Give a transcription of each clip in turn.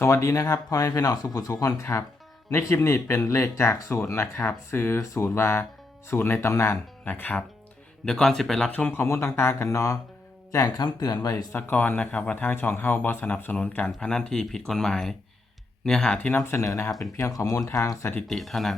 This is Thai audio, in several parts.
สวัสดีนะครับพ่อแม่พี่น้องสุภุทุกคนครับ ในคลิปนี้เป็นเลขจากสูตรนะครับ ซื้อสูตรว่าสูตรในตำนานนะครับ เดี๋ยวก่อนสิไปรับชมข้อมูลต่างๆ กันเนาะแจ้งคำเตือนไว้สะก่อนนะครับ ว่าทางช่องเฮาบ่สนับสนุนการพนันที่ผิดกฎหมาย เนื้อหาที่นำเสนอนะครับ เป็นเพียงข้อมูลทางสถิติเท่านั้น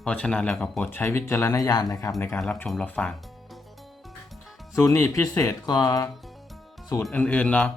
เพราะฉะนั้นแล้วก็โปรดใช้วิจารณญาณนะครับในการรับชมรับฟังสูตรนี้พิเศษกว่าสูตรอื่นๆเนาะ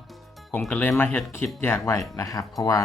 ผมก็เลยมาเฮ็ดคลิปแยกไว้นะครับ เพราะว่า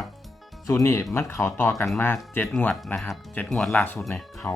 สูตรนี้มันเขาต่อกันมาเจ็ดงวดนะครับเจ็ดงวดล่าสุดเนี่ยเขา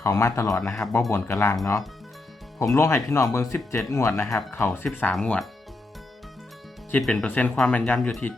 เขามาตลอดนะครับบ่บนกับล่างเนาะผมลงให้พี่น้องเบิ่ง17 งวดนะครับ เขา13 งวด คิดเป็นเปอร์เซ็นต์ความแม่นยำอยู่ที่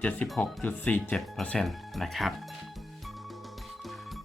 76.47%นะครับ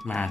มา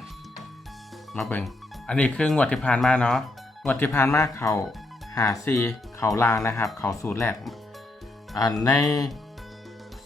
มาเบิ่งอันนี้คืองวดที่ผ่านมาเนาะ งวดที่ผ่านมาเขาหาซีเขาล่างนะครับ เขาสูตรแรกใน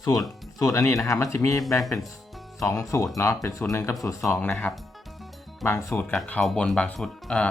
สูตรสูตรอันนี้นะครับมันจะมีแบ่งเป็น 2 สูตรเนาะเป็นสูตรหนึ่งกับสูตร 2 นะครับ บางสูตรกับเขาบนบางสูตรเอ่อ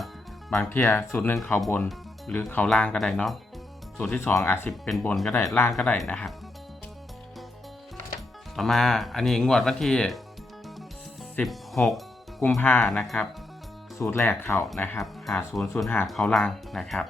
บางเที่ยสูตรหนึ่งเขาบนหรือเขาล่างก็ได้เนาะสูตรที่ 2 อาจสิเป็นบนก็ได้ล่างก็ได้นะครับ ต่อมาอันนี้งวดวันที่ 16 กุมภานะครับ สูตรแรกเขานะครับหาศูนย์ศูนย์หาเขาล่างนะครับ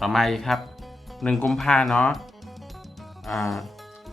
ต่อมาอีกครับ 1 กุมภาเนาะ อ่า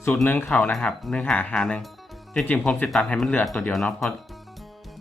สูตรหนึ่งเขานะครับหนึ่งหาหาหนึ่งจริงๆผมสิตัดให้มันเหลือตัวเดียวเนาะเพราะ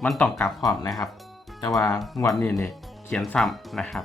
มันต้องกลับพร้อมนะครับ แต่ว่างวดนี้เนี่ยเขียนซ้ำนะครับ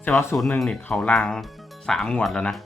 แต่ว่าสูตรหนึ่งเนี่ยเขาลางสามงวดแล้วนะ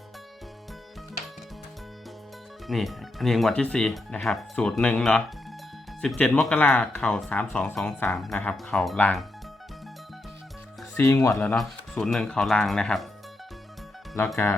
นี่อันนี้งวดที่สี่นะครับ สูตรหนึ่งเนาะสิบเจ็ดมกราเข่าสามสองสองสามนะครับ เข่าลางสี่งวดแล้วเนาะสูตรหนึ่งเข่าลางนะครับ แล้วก็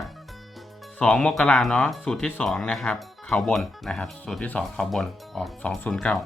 สองมกราเนาะสูตรที่สองนะครับ เขาบนนะครับ สูตรที่สองเขาบนออกสองศูนย์เก้า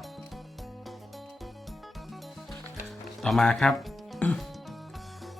ต่อมาครับ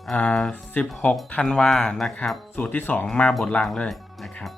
อ่าสิบหกธันวานะครับ สูตรที่สองมาบนล่างเลยนะครับ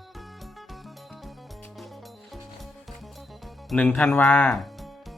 หนึ่งธันวา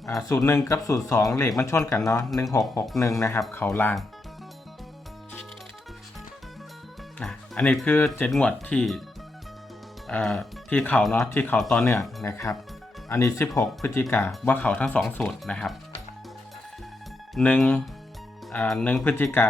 อ่าสูตรหนึ่งกับสูตรสองเลขมันชนกันเนาะหนึ่งหกหกหนึ่งนะครับ เขาล่างนะอันนี้คือเจ็ดงวดที่ ที่เขาเนาะที่เขาต่อเนื่องนะครับ อันนี้ 16 พฤศจิกาว่าเขาทั้ง 2 สูตรนะครับ1อ่า1พฤศจิกา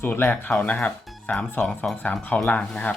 สูตรแรกเขานะครับ 3 2 2 3 เขาล่างนะครับ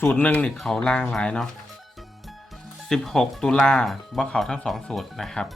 สูตรหนึ่งนี่เขาล่างหลายเนาะ16 ตุลาว่าเขาทั้ง 2 สูตรนะครับ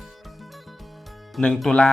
1 ตุลา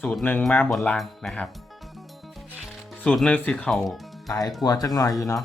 สูตรหนึ่งมาบนล่างนะครับ สูตรหนึ่งสีเขาหลายกลัวจักหน่อยอยู่เนาะ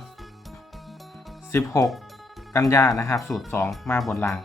16 กันยานะครับ สูตร 2 มาบนราง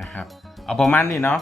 นะครับ เอาประมาณนี้เนาะ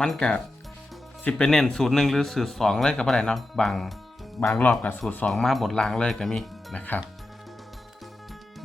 มันกับสิเป็นเน้นสูตรหนึ่งหรือสูตรสองเลยกับอะไรเนาะบางบางรอบกับสูตร2มาบนรางเลยก็มีนะครับ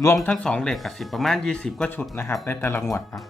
รวมทั้ง2เลขกับสิประมาณ 20 ก็ชุดนะครับในแต่ละงวดเนาะ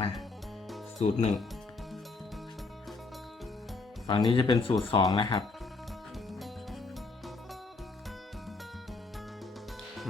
มาสูตรหนึ่งฝั่งนี้จะเป็นสูตร2นะครับ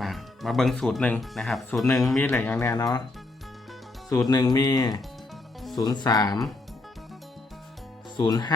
มา มาเบิ่งสูตรหนึ่งนะครับ สูตรหนึ่งมีอะไรอย่างแน่เนาะ สูตรหนึ่งมี 0 3 0 5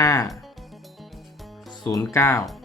0 9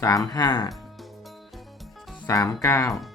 3 5 3 9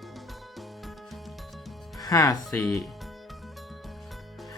5 4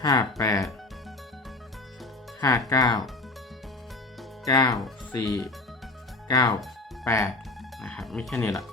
5 8 5 9 9 4 9 8 นะครับมีแค่นี้แหละ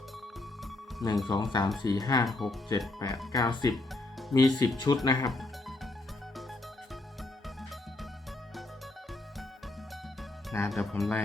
หนึ่งสองสามสี่ห้าหกเจ็ดแปดเก้าสิบมีสิบชุดนะครับ นะเดี๋ยวผมไล่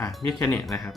อะ มีแค่นี้นะครับ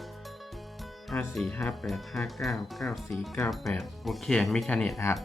ห้าสี่ห้าแปดห้าเก้าเก้าสี่เก้าแปดโอเค มีแค่นี้นะครับ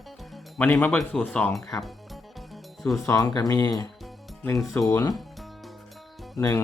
วันนี้มาเบิกสูตรสองครับ สูตรสองก็มีหนึ่งศูนย์หนึ่ง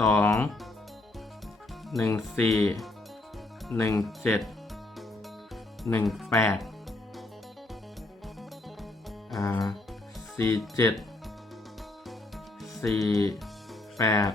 สองหนึ่งสี่ หนึ่งเจ็ดหนึ่งแปดอ่าสี่เจ็ดสี่แปด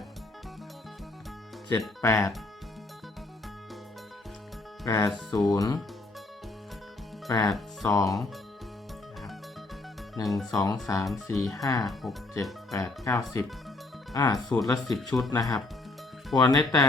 เจ็ดแปดแปดศูนย์แปดสองหนึ่งสองสามสี่ห้าหกเจ็ดแปดเก้าสิบอ่า สูตรละสิบชุดนะครับเพราะว่าในแต่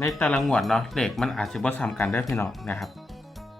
ในแต่ละงวดเนาะเลขมันอาจจะบ่ซ้ำกันได้พี่น้องนะครับ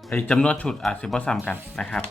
ไอจำนวนชุดอาจจะบ่ซ้ำกันนะครับ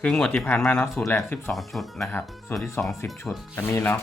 คืองวดที่ผ่านมาเนาะสูตรแรก 12 ชุดนะครับ สูตรที่ 2 10 ชุดจะมีเนาะ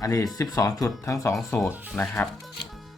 อันนี้ 12 ชุดทั้ง 2 สูตรนะครับ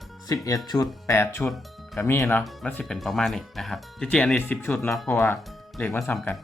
11 ชุด 8 ชุดก็มีเนาะมันสิเป็นประมาณนี้นะครับจริงๆอันนี้ 10 ชุดเนาะเพราะว่าเลขมันซ้ำกัน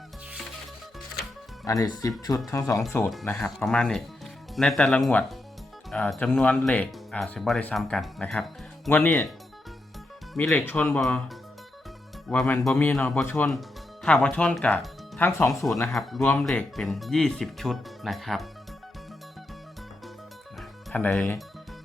อันนี้ 10 ชุดทั้ง 2 สูตรนะครับ ประมาณนี้ในแต่ละงวด จำนวนเหลขอ่าสิบ่ได้ซ้ำกันนะครับงวดนี้มีเหลขชนบอว่ามันบ่มีเนาะบ่ชน ถ้าบ่ชนกับทั้งสองสูตรนะครับ รวมเหลขเป็น 20 ชุดนะครับท่านใด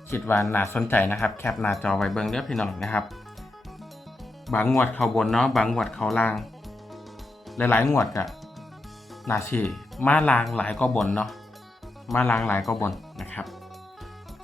คิดว่าน่าสนใจนะครับ แคปหน้าจอไว้เบิ่งเด้อพี่น้องนะครับ บางงวดเข้าบนเนาะบางงวดเข้าล่าง หลายๆงวดก็น่าสิมาลางหลายก็บนเนาะมาลางหลายก็บนนะครับ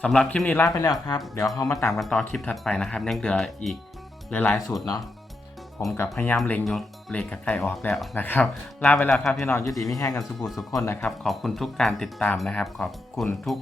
สำหรับคลิปนี้ลาไปแล้วครับ เดี๋ยวเข้ามาตามกันต่อคลิปถัดไปนะครับ ยังเหลืออีกหลายๆสูตรเนาะ ผมกับพยายามเล็งอยเลขกับไก่ออกแล้วนะครับ ลาไปแล้วครับพี่น้องยุติไม่แห้งกันสุภูสุขคนนะครับ ขอบคุณทุกการติดตามนะครับ ขอบคุณทุก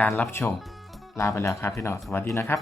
การรับชม ลาไปแล้วครับพี่น้อง สวัสดีนะครับ